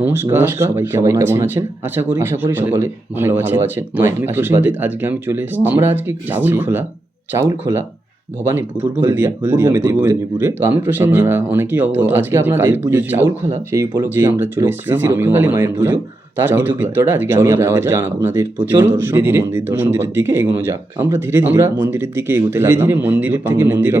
নমস্কার সবাই সবাই কেমন আছেন? আশা করি আশা করি সকলে ভালো আছেন। আছেন। মায়ের আশীর্বাদে আজকে আমি চলে এসেছি আমরা আজকে চাউল খোলা চাউল খোলা ভবানীপুর পূর্ব হলদিয়া পূর্ব মেদিনীপুরে। তো আমি প্রসেনজিৎ অনেকেই অবগত আজকে আপনাদের পুজো চাউল খোলা সেই উপলক্ষে আমরা চলে এসেছি রক্ষাকালী মায়ের পুজো। তার ইতিবৃত্তটা আজকে আমি আপনাদের জানাব। আপনাদের প্রতিমা ধীরে ধীরে মন্দিরের দিকে এগোনো যাক। আমরা ধীরে ধীরে মন্দিরের দিকে এগোতে ধীরে ধীরে মন্দিরের থেকে মন্দির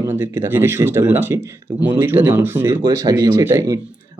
আপনাদেরকে দেখানোর চেষ্টা করছি। মন্দিরটা দেখুন সুন্দর করে সাজিয়েছে এটা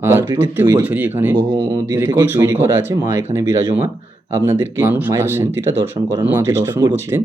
আর প্রত্যেক বছরই এখানে বহু দিন থেকে তৈরি করা আছে মা এখানে বিরাজমান। আপনাদেরকে মানুষ মায়ের মূর্তিটা দর্শন করানো মাকে দর্শন করছেন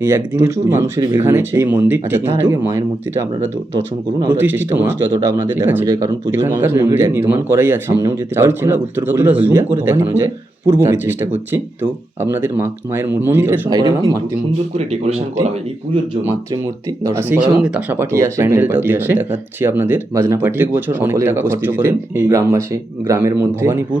এই একদিন প্রচুর মানুষের এখানে এই মন্দির তার আগে মায়ের মূর্তিটা আপনারা দর্শন করুন। প্রতিষ্ঠিত মা। যতটা আপনাদের দেখানো যায় কারণ প্রচুর মানুষ মন্দির নির্মাণ করাই আছে। সামনেও যেতে পারছি না। উত্তর জুম করে দেখানো যায়। পূর্ব চেষ্টা করছি। তো আপনাদের মা মায়ের মন্দিরের বাইরে মাতৃ সুন্দর করে ডেকোরেশন করা হয় এই পুজোর জন্য? মাতৃমূর্তি আর সেই সঙ্গে তাসা পাটি আসে প্যান্ডেল পাটি আসে। দেখাচ্ছি আপনাদের। বাজনা পাটি প্রত্যেক বছর অনেক টাকা খরচ করেন এই গ্রামবাসী গ্রামের মধ্যে ভবানীপুর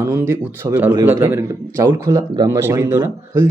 আনন্দে উৎসবে গ্রামের চাউলখোলা গ্রামবাসী বৃন্দরা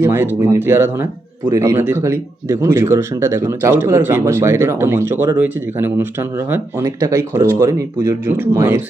মায়ের মন্ত্রী আরাধনা। পুরের আপনাদের খালি দেখুন ডেকোরেশনটা দেখানো চাউলখোলার গ্রামবাসী বাইরে একটা মঞ্চ করা রয়েছে যেখানে অনুষ্ঠান হয়। অনেক টাকাই খরচ করেন এই পুজোর জন্য মায়ের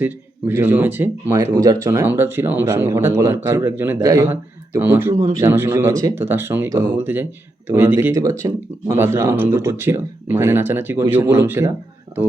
ভিড় জমেছে। মায়ের পূজার্চনায় আমরা ছিলাম আমার সঙ্গে হঠাৎ বলার কারোর একজনের দেখা হয় তো প্রচুর মানুষ জানাশোনা আছে তো তার সঙ্গে কথা বলতে যাই তো এদিকে দেখতে পাচ্ছেন মানুষরা আনন্দ করছিল এখানে নাচানাচি করছে মানুষেরা। তো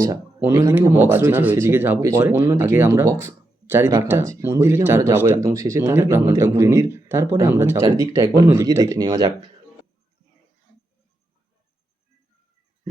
অন্যদিকে বক্স রয়েছে সেদিকে যাব পরে। অন্যদিকে আমরা বক্স চারিদিকটা মন্দিরে চার যাব একদম শেষে তার গ্রামটা ঘুরে নিই তারপরে আমরা চারিদিকটা একবার অন্যদিকে দেখে নেওয়া যাক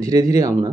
ধীরে ধীরে আমরা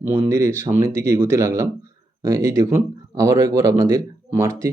মন্দিরের সামনের দিকে এগোতে লাগলাম। এই দেখুন, আবারও একবার আপনাদের মাতৃ,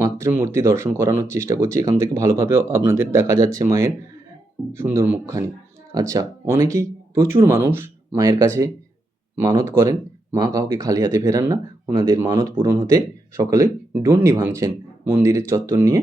মাতৃমূর্তি দর্শন করানোর চেষ্টা করছি। এখান থেকে ভালোভাবে আপনাদের দেখা যাচ্ছে মায়ের সুন্দর মুখখানি। আচ্ছা অনেকেই প্রচুর মানুষ মায়ের কাছে মানত করেন। মা কাউকে খালি হাতে ফেরান না, ওনাদের মানত পূরণ হতে সকলে ডন্ডি ভাঙছেন। মন্দিরের চত্বর নিয়ে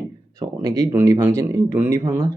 অনেকেই ডন্ডি ভাঙছেন। এই ডন্ডি ভাঙার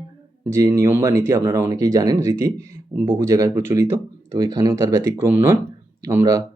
যে নিয়ম বা নীতি আপনারা অনেকেই জানেন, রীতি বহু জায়গায় প্রচলিত। তো এখানেও তার ব্যতিক্রম নয়। আমরা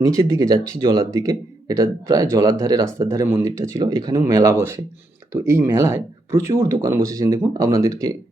নিচের দিকে যাচ্ছি, জলার দিকে। এটা প্রায় জলার ধারে, রাস্তার ধারে মন্দিরটা ছিল। এখানেও মেলা বসে। তো এই মেলায় প্রচুর দোকান বসেছেন। দেখুন, আপনাদেরকে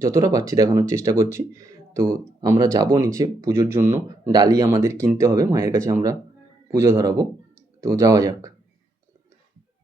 যতটা পারছি দেখানোর চেষ্টা করছি। তো আমরা যাব নিচে পুজোর জন্য। ডালি আমাদের কিনতে হবে, মায়ের কাছে আমরা পুজো ধরাবো। তো যাওয়া যাক।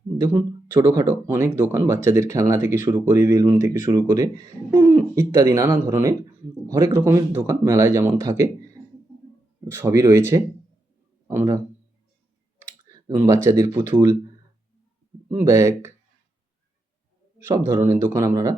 দেখুন, ছোটোখাটো অনেক দোকান বাচ্চাদের খেলনা থেকে শুরু করে, বেলুন থেকে শুরু করে ইত্যাদি নানা ধরনের হরেক রকমের দোকান, মেলায় যেমন থাকে, সবই রয়েছে। আমরা যেমন বাচ্চাদের পুতুল, ব্যাগ, সব ধরনের দোকান আপনারা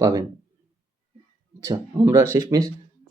পাবেন। আচ্ছা আমরা শেষমেশ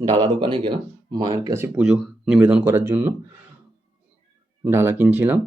ডালা দোকানে গেলাম, মায়ের কাছে পুজো নিবেদন করার জন্য। ডালা কিনছিলাম।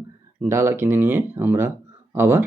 ডালা কিনে নিয়ে আমরা আবার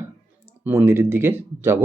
মন্দিরের দিকে যাব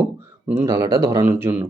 ডালাটা ধরানোর জন্য।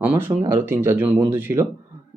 আমার সঙ্গে আরও তিন চারজন বন্ধু ছিল।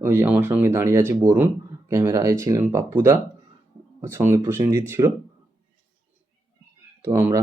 ওই যে আমার সঙ্গে দাঁড়িয়ে আছে বরুণ, ক্যামেরায় ছিলেন পাপ্পুদা সঙ্গে প্রসেনজিৎ ছিল। তো আমরা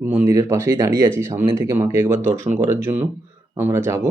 মন্দিরের পাশেই দাঁড়িয়ে আছি, সামনে থেকে মাকে একবার দর্শন করার জন্য আমরা যাব।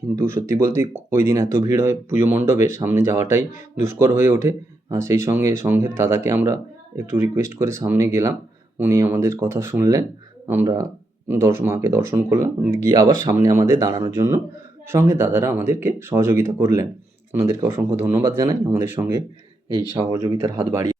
কিন্তু সত্যি বলতে ওই দিন এত ভিড় হয় পুজো মণ্ডপে, সামনে যাওয়াটাই দুষ্কর হয়ে ওঠে। আর সেই সঙ্গে সঙ্ঘের দাদাকে আমরা একটু রিকোয়েস্ট করে সামনে গেলাম। উনি আমাদের কথা শুনলেন। আমরা দর্শ, মাকে দর্শন করলাম। গিয়ে আবার সামনে আমাদের দাঁড়ানোর জন্য সঙ্গে দাদারা আমাদেরকে সহযোগিতা করলেন। ওনাদেরকে অসংখ্য ধন্যবাদ জানাই। আমাদের সঙ্গে এই সহযোগিতার হাত বাড়িয়ে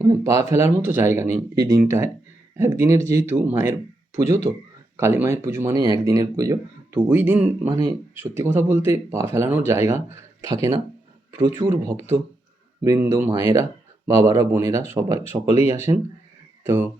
মানে পা ফেলার মতো জায়গা নেই এই দিনটায়। একদিনের যেহেতু মায়ের পুজো তো, কালী মায়ের পুজো মানে একদিনের পুজো। তো ওই দিন মানে সত্যি কথা বলতে পা ফেলানোর জায়গা থাকে না। প্রচুর ভক্ত, বৃন্দ, মায়েরা বাবারা, বোনেরা সবাই, সকলেই আসেন। তো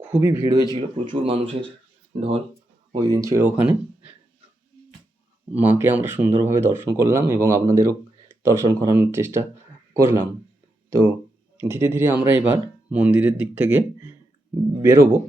খুবই ভিড় হয়েছিল, প্রচুর মানুষের ঢল ওই দিন ছিল ওখানে। মাকে আমরা সুন্দরভাবে দর্শন করলাম এবং আপনাদেরও দর্শন করানোর চেষ্টা করলাম। তো ধীরে ধীরে আমরা এবার মন্দিরের দিক থেকে বেরোবো।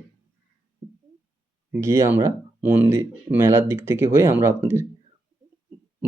গিয়ে আমরা মন্দির, মেলার দিক থেকে হয়ে আমরা আপনাদের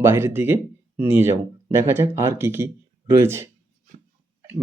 বাইরের দিকে নিয়ে যাব। দেখা যাক আর কি কি রয়েছে।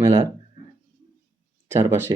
মেলার চারপাশে।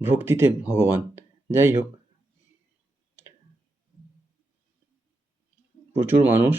ভক্তিতে ভগবান। যাই হোক, প্রচুর মানুষ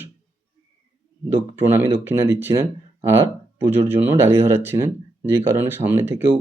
প্রণামী দক্ষিণা দিচ্ছিলেন আর পুজোর জন্য ডালি ধরাচ্ছিলেন, যে কারণে সামনে থেকেও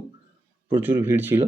প্রচুর ভিড় ছিল।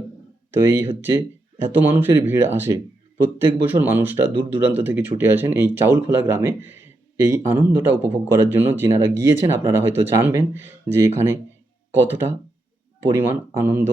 তো এই হচ্ছে, এত মানুষের ভিড় আসে। প্রত্যেক বছর মানুষরা দূর দূরান্ত থেকে ছুটে আসেন এই চাউলখোলা গ্রামে। এই আনন্দটা উপভোগ করার জন্য যিনারা গিয়েছেন, আপনারা হয়তো জানবেন যে এখানে কতটা পরিমাণ আনন্দ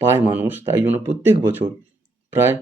পায় মানুষ। তাই জন্য প্রত্যেক বছর প্রায়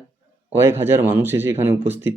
কয়েক হাজার মানুষ এসে এখানে উপস্থিত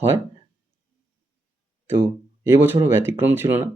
হয়। তো এবছরও ব্যতিক্রম ছিল না।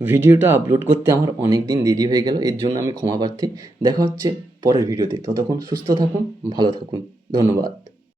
ভিডিওটা আপলোড করতে আমার অনেক দিন দেরি হয়ে গেল, এর জন্য আমি ক্ষমা প্রার্থী। দেখা হচ্ছে পরের ভিডিওতে। ততক্ষণ সুস্থ থাকুন, ভালো থাকুন। ধন্যবাদ।